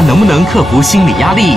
他能不能克服心理压力，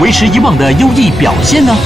维持以往的优异表现呢？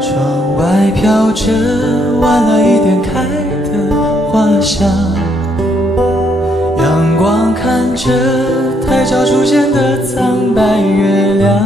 窗外飘着晚了一点开的花香，阳光看着太早出现的白月亮。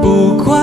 不管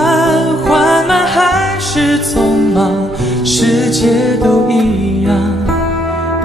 缓慢还是匆忙，世界都一样，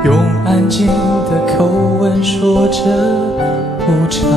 用安静的口吻说着无常。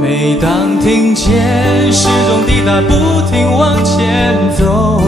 每当听见时钟滴答，不停往前走，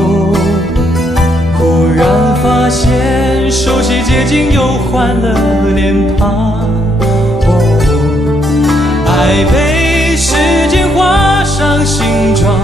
忽然发现熟悉街景又换了脸庞。被时间画上形状，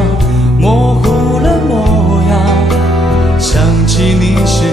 模糊了模样。想起你时，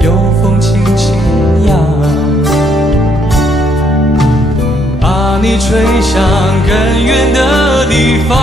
有风轻轻扬。把你吹向更远的地方，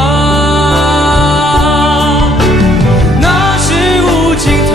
那是无尽透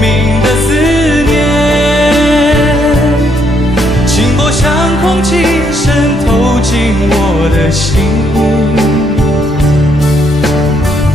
明的思念，轻薄像空气我的心。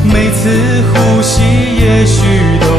每次呼吸，也许都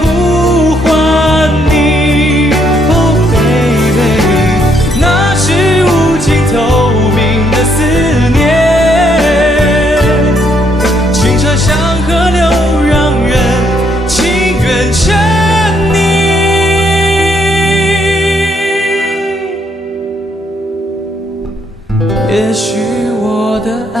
也许我的爱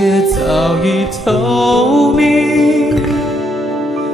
也早已透明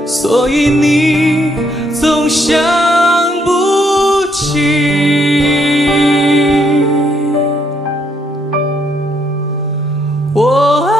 所以你总想不起。我爱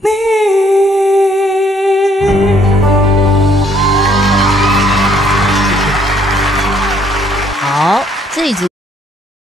你。好。这一组